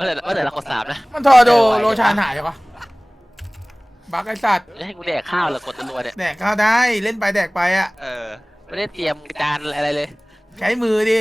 ว่าแต่ว่าแต่ละกดสามนะมันทอโดโลชานหายเหรอวะบักไอสัตว์จะให้กูแดกข้าวเหรอกดรัวๆเนี่ยแดกข้าวได้เล่นไปแดกไปอะ เออไม่ได้เตรียมจานอะไรเลย ใช้มือดิ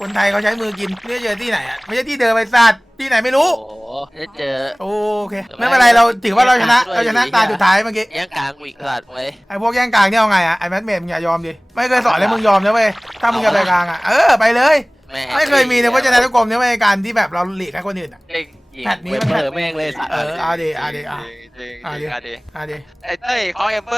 คนไทยเขาใช้มือกินไม่ได้เจอที่ไหนอะไม่ใช่ที่เดิมไอสัตว์ที่ไหนไม่รู้โอ้โหได้เจอโอเคไม่เป็นไรเราถือว่าเราชนะเราชนะตาสุดท้ายเมื่อกี้แย่งกลางกูอีกตลาดไว้ไอพวกแย่งกลางเนี่ยเอาไงอะไอแมทเมดมึงอย่ายอมดิไม่เคยสอนให้มึงยอมนะเว้ยถ้ามึงจะไปกลางอะเออไปเลยแม่ ไม่เคยมีในพจนานุกรมเนี่ยเว้ยการที่แบบเราหลีกให้คนอื่นอะจริงยิงแพทนี้เว็บมันเบอร์แม่งเลยสัตว์เออเอาดิเอาดิเอาจริงอะจริงดิอะดิอะดิไอ้เต้ยเขาเอมเบ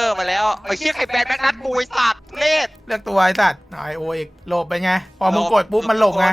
อร์มาแล้วไอ้เชี่ยใครแบนแม็กนัทกูไอ้สัตว์เลดเลือกตัวไอสัตว์ไอโออีกหลบไปไง พอมึงกดปุ๊บมันหลบไง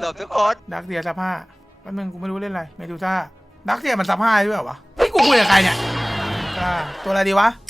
หลบทุกคนดักเดียซับห้าแป๊บนึงกูไม่รู้เล่นอะไรเมดูซ่าดักเดียมันซับห้าด้วยเหรอวะนี่กูคุยกับใครเนี่ยอ่าตัวอะไรดีวะเย็ด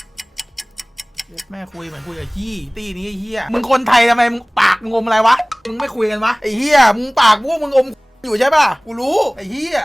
แม่คุยเหมือนคุยกับขี้ตี้นี้ไอ้เฮียมึงคนไทยทำไมมึงปากมึงอมอะไรวะ มึงไม่คุยกันวะไอ้เฮียมึงปากพวกมึงอมอยู่ใช่ป่ะ กูรู้ไอ้เฮีย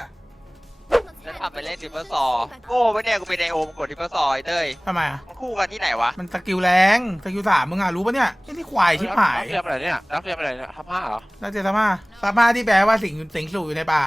แล้วทำไปเล่นทิปเปอร์ซอร์โก้ปะเนี่ยกูเป็นไอโอมกดทิปเปอร์ซอร์ไอ้เต้ยทำไมอะ มันคู่กันที่ไหนวะ มันสกิลแรงสกิลสามมึงอะรู้ปะเนี่ยไอ้ที่ควายชิบหายเรียบอะไรเนี่ยรับเรียบอะไรเนี่ยทับผ้าเหรอดักเดียซับห้าซับห้าที่แปลว่าสิงสิงสู่อยู่ในป่า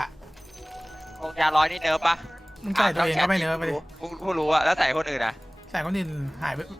คงยาร้อยนี่เนิร์ฟปะมึงใส่ตัวเองก็ไม่เนื้อไปดิกูกูรู้อะแล้วใส่คนอื่นอะใส่คนอื่นหายไปเมื่อ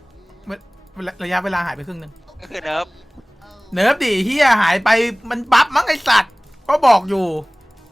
ระยะเวลาหายไปครึ่งหนึงก็คือเนิร์ฟเนิร์ฟดิเฮียหายไปมันบัฟมั้งไอสัตว์ก็บอกอยู่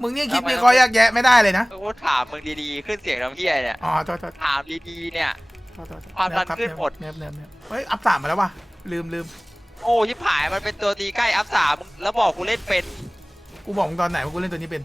มึงนี่คิดวิเคราะห์แยกแยะไม่ได้เลยนะกูถามมึงดีๆ ขึ้นเสียงน้ำเพี้ยเนี่ยอ๋อโทษโทษถามดีๆเนี่ยโทษโทษโทษความดันขึ้นหมดเนิร์ฟเนิร์ฟเนิร์ฟเฮ้ยอัพสามมาแล้วว่ะลืมลืมโอ้ชิบหายมันเป็นตัวตีใกล้อัพสามมึงแล้วบอกกูเล่นเป็นกูบอกมึงตอนไหนว่ากูเล่นตัวนี้เป็น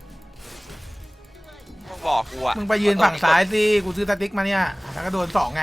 มึงบอกกูอะมึงไปยืนฝั่งซ้ายสิกูซื้อสติ๊กมาเนี่ยแล้วก็โดนสองไง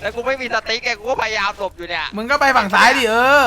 แล้วกูไม่มีสติ๊กไงกูก็พยายามหลบอยู่เนี่ยมึงก็ไปฝั่งซ้ายดิเออ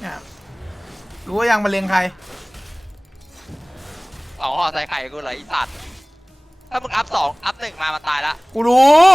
เนี่ยรู้ว่ายังมาเลงใครสองห่อใส่ไข่กูเหรอไอีสัตว์ถ้ามึงอัพสองอัพหนึ่งมามันตายละกูรู้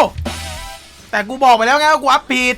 แต่กูบอกไปแล้วไงว่ากูอัพผิด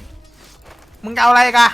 มึงจะเอาอะไรกะ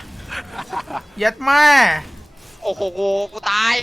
เย็ดแม่โอ้โหกูกูตาย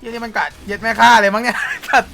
ที่นี่มันกัดเย็ดแม่ฆ่าเลยมั้งเนี่ย กัดโ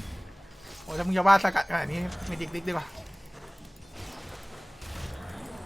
อ้ถ้ามึงจะว่าสกัดขนาดนี้ไม่ดิกดิกดีกว่า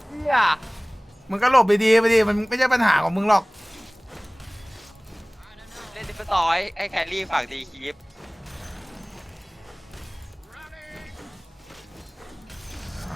เฮียมึงก็หลบไปดีไปดีมันไม่ใช่ปัญหาของมึงหรอกเล่นดิฟเฟอร์ซอยไอ้แครี่ฝั่งดีคีฟ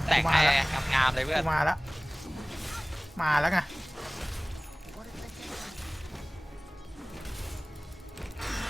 แต่งไอ้งามๆเลยเพื่อนกูมาแล้วมาแล้วไง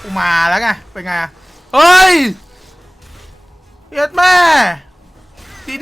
กูมาแล้วไงเป็นไงอะเฮ้ย เย็ดแม่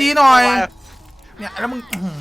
ดีๆหน่อย เนี่ยแล้วมึงอื้อหือ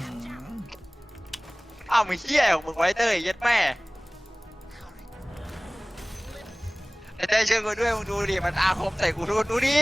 อ้าวมึงเชี่ยของมึงไว้เต้ยเย็ดแม่ไอ้เต้ยเชื่อกูด้วยมึงดูดิมันอาคมใส่กูดูดูดิ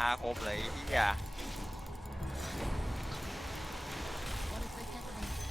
อาคมเลยไอ้เฮีย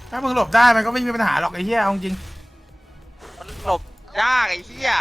ถ้ามึงหลบได้มันก็ไม่มีปัญหาหรอกไอ้เหี้ยเอาจริงมันหลบยากไอ้เฮีย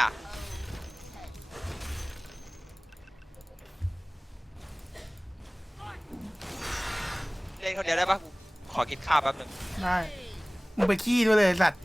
เล่นคนเดียวได้ปะกูขอกินข้าวแป๊บหนึงได้มึงไปขี้ด้วยเลยไอ้สัตว์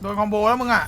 โดนคอมโบแล้วมึงอะ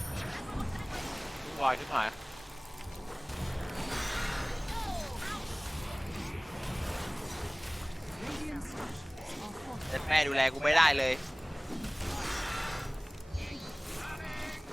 วายขึ้นหายเย็ดแม่ดูแลกูไม่ได้เลย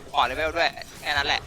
กูขอเลเวลด้วยแค่นั้นแหละ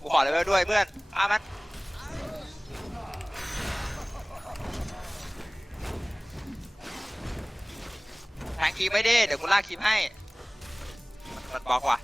กูขอเลเวลด้วยเพื่อนอามัน งคีบไม่ได้เดี๋ยวกูลากคีบให้มันบล็อกว่ะ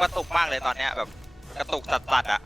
กระตุกมากเลยตอนเนี้ยแบบกระตุกสัดๆอะ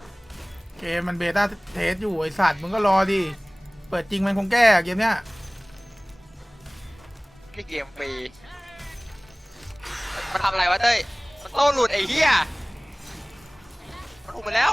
เกมมันเบต้าเทสอยู่ไอสัตว์มึงก็รอดิ เปิดจริงมันคงแก้อะเกมเนี้ย นี่เกมฟรีมันทำอะไรวะเต้ยมัน โต้หลุดไอ้เหี้ยมันถูกไปแล้ว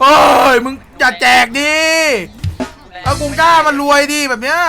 เฮ้ยมึงอย่าแจกดิ เอากุงก้ามันรวยดิแบบเนี้ย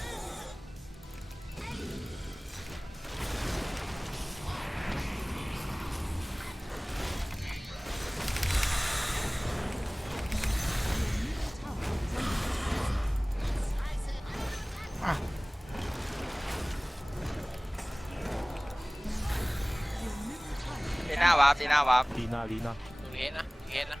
าวาร์ปลีน่าวาร์ปลีน่าลีน่าดูเฮดนะดูเฮดนะ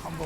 คอมโบ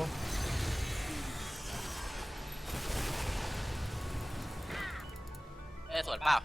เอ้ยสวนเปล่า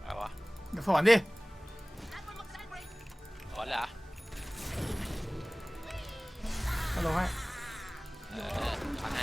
อะไรวะเดี๋ยวสอนดิ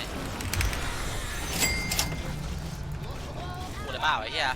ฟังให้พูดเลยเปล่าไอ้เหี้ย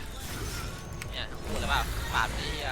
เนี่ยพูดเลยเปล่าปาดไอ้เหี้ย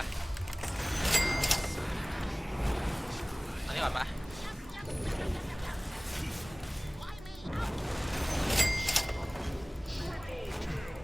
อันนี้ก่อนปะ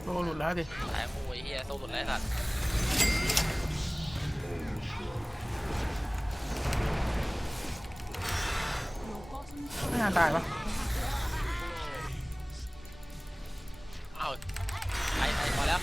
โลหลุดแล้วดิสายมูไอ้เหี้ยโซ่หลุดแล้วไอ้สัตว์ไม่น่าตายปะ ไปไปพอแล้ว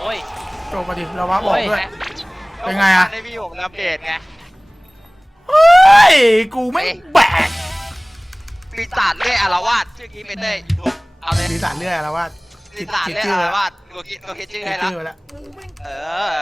โอ้ยโจบมาดิเราว้าบอโอ้กยด้วย เป็นไงอะ ได้พี่ผมอัปเดตไง เฮ้ย กูไม่แบกปีศาจเลื่อยอารวาสชื่อกี้เป็นได้ถูกเอาเลยปีศาจเลื่อยแล้วว่าปีศาจเลื่อยชื่ออารแล้ววาสกูคิดกูคิดชื่อคิให้ดแล้วชื่อไว้แล้วเออ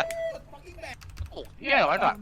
โอ้ยเหี้ยเหรอวะเนี่ย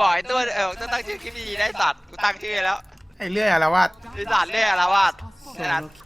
บอกไอ้ตัวเออต้องตั้งชื่อคลิปดีๆได้สัตว์กูตั้งชื่อให้แล้วไอ้เลื่อยอะไรว่าปีศาจเลื่อยอารวาสแค่นั้นเ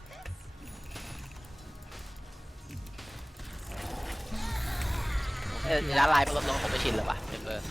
ออร้านลายมันลดลงผมไม่ชินเลยว่ะเป็นเบอร์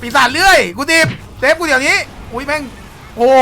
ปีศาจเลื่อย กูดิบเซฟกูเดี๋ยวนี้ อุ้ยแม่ง โอ้โห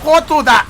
โคตรสุดอะ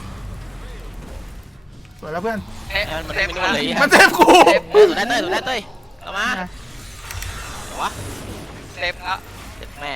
สวยแล้วเพื่อน เอ๊ะมันเซไม่ฟรู้นะเลยมันเซฟกูเออตัวได้เต้ยตัวได้เต้ยเอามาเอาวะเซฟนะเด็ดแม่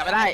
ลับกลับไม่ได้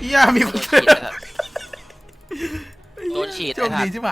เฮียมีคนโดนฉีดโชไอ้คสัตว์ดีใช่ไหม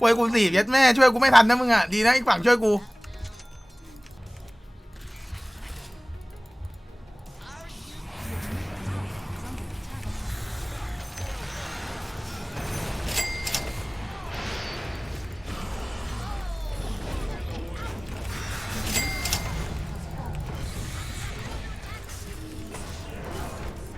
ป่วยกูสีบยัดแม่ช่วยกูไม่ทันนะมึงอะดีนะอีกฝั่งช่วยกู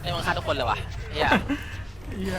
ไอ้ยมันฆ่าทุกคนเลยว่ะเฮียเฮีย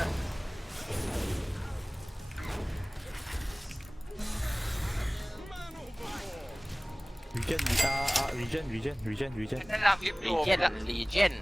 รีเจนลีน่าอะรีเจนรีเจนรีเจนรีเจนแนะนำคลิปลีดูเจนลีเจน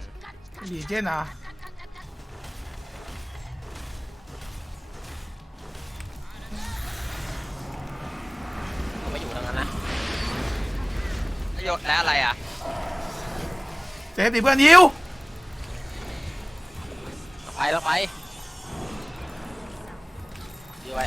ดีเจนอะผมไม่อยู่ตรงนั้นนะประโยชน์และอะไรอะเซฟดิเพื่อนยิว ไปแล้วไปดีไว้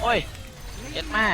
โอ้ยเย็ดแม่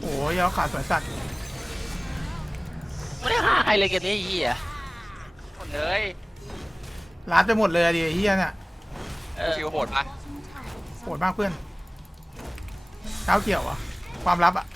โอ้ยยาวขาดสวยสัตว์ไม่ได้ฆ่าใครเลยเกมนี้ไอ้เฮียหมดเลยลาดไปหมดเลยอะดิไอ้เฮียเนี่ยเออคิวโหดปะโหดมากเพื่อนเท้าเกี่ยวอะความลับอะ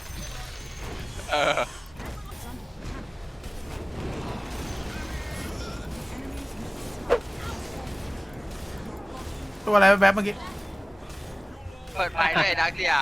เออ ตัวอะไรแวบๆเมื่อกี้ เปิดไมค์ด้วยดักเดีย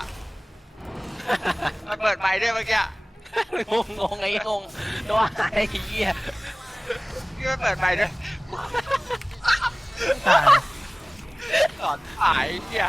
มันเปิดไมค์ด้วยเมื่อกี้งงงงไอ้งงตัวหายไอ้เฮียพี่มันเปิดไมค์ด้วยตาย สอนขายไอ้เหี้ย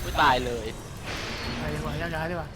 ไม่ตายเลย ไปดีกว่าย้ายๆดีกว่า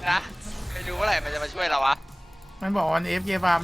ษนะไปดูเมื่อไหร่มันจะมาช่วยเราวะมันบอกวันเอฟเกฟาร์ม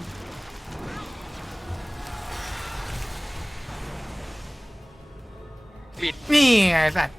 ปิดนี่ไงสัตว์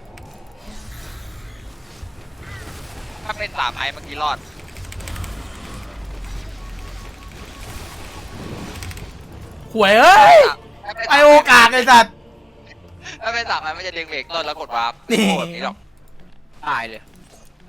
ถ้าเป็นสามไอเมื่อกี้รอดหวยเอ้ยไอโอกาสไอสัตว์ถ้าเป็นสามไอมันจะดึงเบรกต้นแล้วกดวาร์ปนี่ โหดนี่หรอกตายเลยไ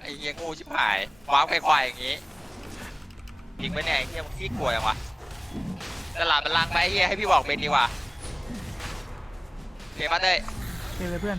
อ้อ้เหี้ยงูชิบหายว้าวควายๆอย่างงี้จริงปะเนี่ยไอ้เหี้ยมึงขี้กลัวยังวะตลาดมันลังไปไอ้เหี้ยให้พี่บอกเป็นดีกว่าเกมมาเต้ยเกมเลยเพื่อน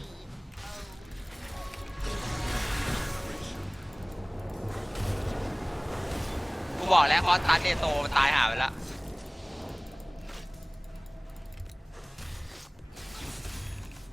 กูบอกแล้วคอสตันเนี่ยโตมันตายหาไปแล้ว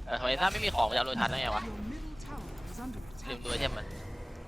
เออทำไมถ้าไม่มีของจะเอาโรทันได้ไงวะ Your middle tower is under ลื attack. มดูไอเทมมัน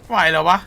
ไหวเหรอวะ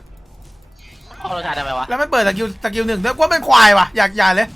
เอาโรทันทำไมวะ แล้วไม่เปิดสกิลสกิลหนึ่งด้วยกูว่าเป็นควายว่ะอยากอย่าเลย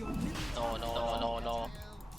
Your middle โนโนโนโน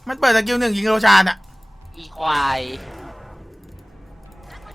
มันเปิดสกิลหนึ่งยิงโรชานอะอีควาย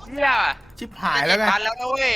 เหี้ยชิบหายแล้วไงพันแล้วนะเว้ย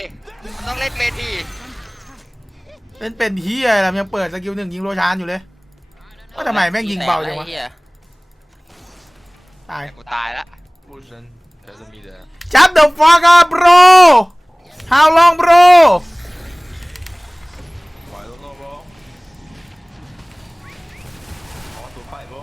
มันต้องเล่นเป็นดีเล่นเป็นเฮียอะไรมันยังเปิดสกิลหนึ่งยิงโรชานอยู่เลย ว่าทำไมแม่งยิงเบาจังวะ ไอ้เหี้ยตาย กูตายละ Potion. Doesn't mean that. จับ the fuck up bro how long bro I don't know, bro. I want to fight, bro.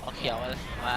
เอาเขียวมาเลยมา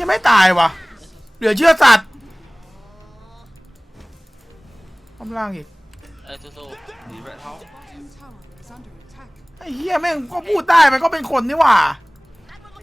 ยังไม่ตายว่ะเหลือเชื่อสัตว์ข้างล่างอีก เออสู้ The red house. bottom tower is under attack. ไอ้เฮียแม่งก็พูดได้มันก็เป็นคนนี่หว่า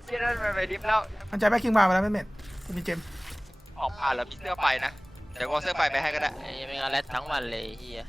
เหี้ยนั่นมันไปดิฟแล้วมันใจแบ็คคิงมาไปแล้วไม่เม็ดมีเจมส์ออกผ่านแล้วมีเสื้อไฟนะเดี๋ยวกูเอาเสื้อไฟไปให้ก็ได้ๆไอ้ยังไม่งานแรดทั้งวันเลยไอ้เฮีย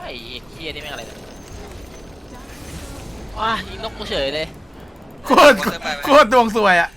ไอ้เฮียนี่แม่งอะไรเนี่ยว้ายิงนกกูเฉยเลยโคตรโคตรดวงสวยอะ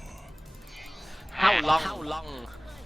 ห้าวล่องห้าวล่อง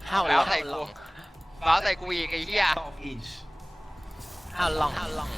ห้าวแล้วล่องใส่กูเมาส์ใส่กูอีกไอ้เหี้ย South inch. ห้าวล่องห้าวล่อง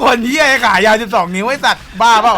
คนเฮียไอ้ขายาว12นิ้วไอ้สัตว์บ้าเปล่า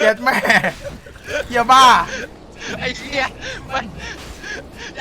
เย็ดแม่เฮียบ้า ไอ้เหี้ยมัน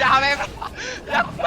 ยาวไปปะยาวไป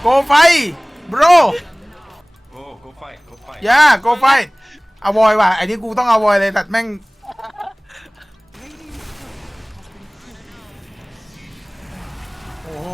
โกไฟ bro Oh, go fight, go fight. ย่าโกไฟ อวอยว่ะไอ้นี่กูต้องอวอยเลยตัดแม่งโอ้โห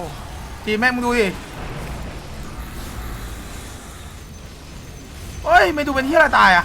ทีมแม่งมึงดูดิเฮ้ย ไม่ดูเป็นที่อะไรตายอะ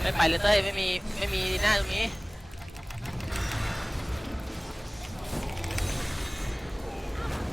ไม่ไปเลยเต้ยไม่มีไม่มีหน้าตรงนี้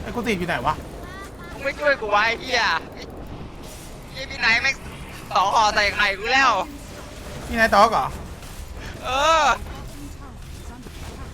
ไอ้กูติดอยู่ไหนวะ มึงไม่ช่วยกูไว้ไอ้เหี้ยไอ้ พี่ไหนแม่งสองห่อใส่ไข่กูแล้ว นี่นายต๊อกเหรอเออ Bottom tower is under attack.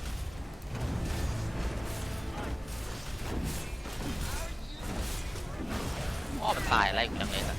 อ้อมันตายอะไรกูจังเลยสัส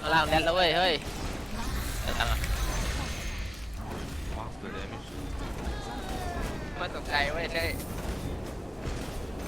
ข้างล่างแดนแล้วเว้ย เฮ้ยเดี๋ยวตังค์อะ What's the damage? มันตกใจเว้ยเต้ย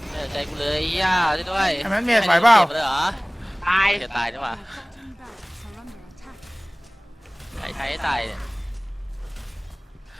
ไม่สนใจกูเลยย่าช่วยด้วยไอ้แมนเมดไหวเปล่า จ็บเลยเหรอ ตาย จะตายนี่หว่า Bottom barracks are under attack. ใครใครให้ตายเนี่ย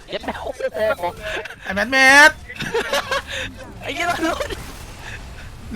เย็บแมวไอ้แมนเมดไอ้ยี่ต้องรู้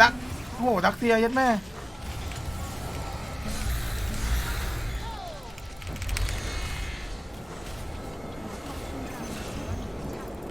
ดักโอ้โหดักเซียยัดแม่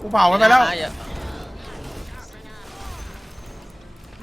กูเผามันไปแล้ว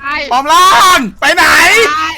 ตายปอมล่างไปไหน ตาย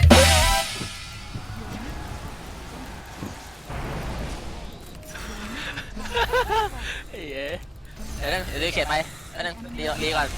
ดี๋ยวนั่งเดี๋ยวดูเขียนไปอันนึงรีรีก่อน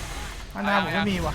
อันหน้าผมไม่มีว่ะ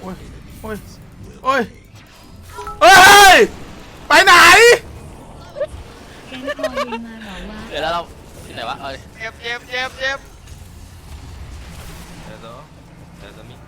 โอ้ยโอ้ยโอ้ยเฮ้ย ไปไหน แก๊งคอยิงมาเหรอวะเดี๋ยวแล้วเราที่ไหนวะเอ้ยเจ็บเจ็บเจ็บเจ็บ There's a, there's a meat.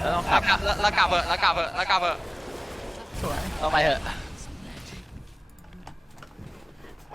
เราต้องกแล้ลัวบกลับแล้วแล้วกลับเถอะแล้วกลับเถอะแล้วกลับเถอะสวยต้องไปเถอะ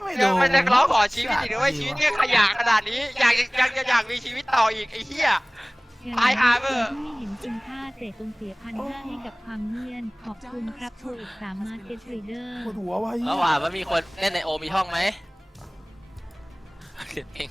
ไม่เดี๋ดูยวมันจะร้องขอชีวิตอีกนะเว้ยชีวิตเนี่ยขยะขนาดนี้อยากอยากอยากอยากมีชีวิตต่ออีกไอ้เหี้ย ตายหาเถอะไม่เห็นคุณค่าแต่ตรงเสียพันห้าให้กับความเงียน ขอบคุณครับโทรอีกสามมาร์เก็ตรีเดอร์ปวดหัววะแล้วว่ามันมีคนเล่นในโอมีห้องไหมเขียนเพลง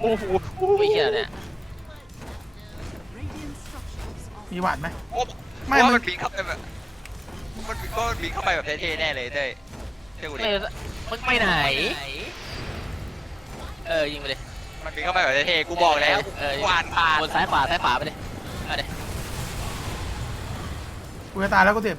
โอ้โหไม่เขียนเนี่ย Radiant structures are มีหวาดไหมโอ้ไม่ไม่มึมังนบินเข้าไปแบบมันบินก็มันบินเข้าไปแบบเท่ๆแน่เลยเต้ยเชื่อกูดิไม่ มึงไปไหน เออยิงไปเลยมันบินเข้าไปแบบเท่ๆกูบอกแล้วเออกูอ่านผ่านบนซ้ายขวาซ้ายขวาไปเลยเอาเลยกูจะตายแล้วกูเจ็บ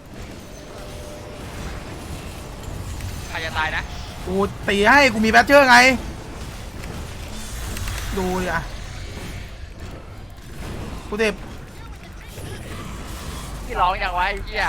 ใครจะตายนะกูตีให้กูมีแบตเจอร์ไง ดูดิอะกูเจ็บที่ร้องอย่างไวะไอ้เหี้ย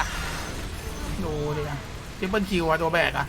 ดูดิอะทิปเปิลคิวอะตัวแบกอะ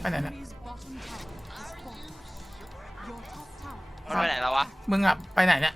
ไปไหนเนี่ย Enemy's bottom tower has fallen. Your top tower มันไปไหนแล้ววะ มึงอะไปไหนเนี่ย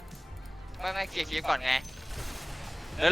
ไม่ไม่เคลียร์คลิปก่อนไง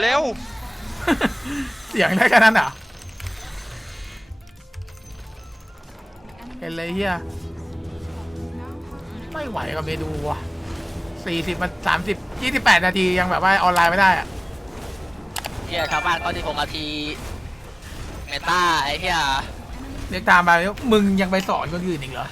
เร็วเสียงได้แค่นั้นเหรอ the เห็น enemy เลยเฮีย now have ไม่ไหวกับเมดูว่ะสี่สิบมาสามสิบยี่สิบแปดนาทียังแบบว่าออนไลน์ไม่ได้อะเฮียชาวบ้านเขาที่หกนาที เมตาไอ้เฮีย เรียกตามไปมึงยังไปสอนคนอื่นอีกเหรอ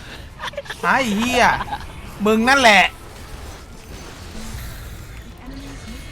ไอ้เฮียมึงนั่นแหละ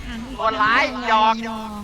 ถามอีกคนร้ายหยอกยอง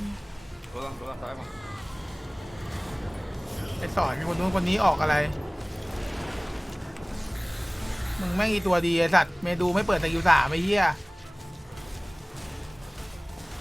ไปสอนคนนู้นคนนี้ออกอะไร มึงแม่งอีตัวดีไอสัตว์เมดูไม่เปิดตะกิวสามไอ้เหี้ย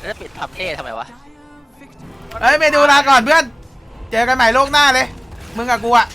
แล้วปิดทำเท่ทำไมวะ dire victory. เอ้ยเมดูลาก่อนเพื่อน เจอกันใหม่โลกหน้าเลย มึงกับกูอะ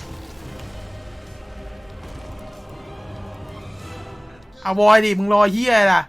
เอาบอยดิ มึงรอเหี้ยอะไรล่ะ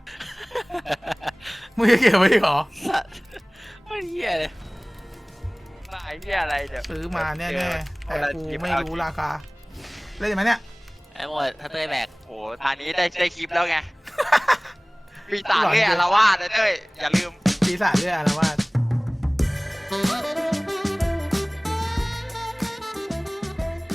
มึงจะเก็บไว้อีกเหรอ สัตว์ไม่เฮียเลยๆไอ้เหี้ยอะไรเดี๋ยวซื้อมาแน่ๆแต่กูไม่รู้ราคาเล่นไหมเนี่ย ไอ้หมดถ้าเต้ยแบกโอ้โหตอนนี้ได้ได้คลิปแล้วไง ปีตากเนี่ยละวาดนะเต้ยอย่าลืมปีศาจด้วยอะไรวาด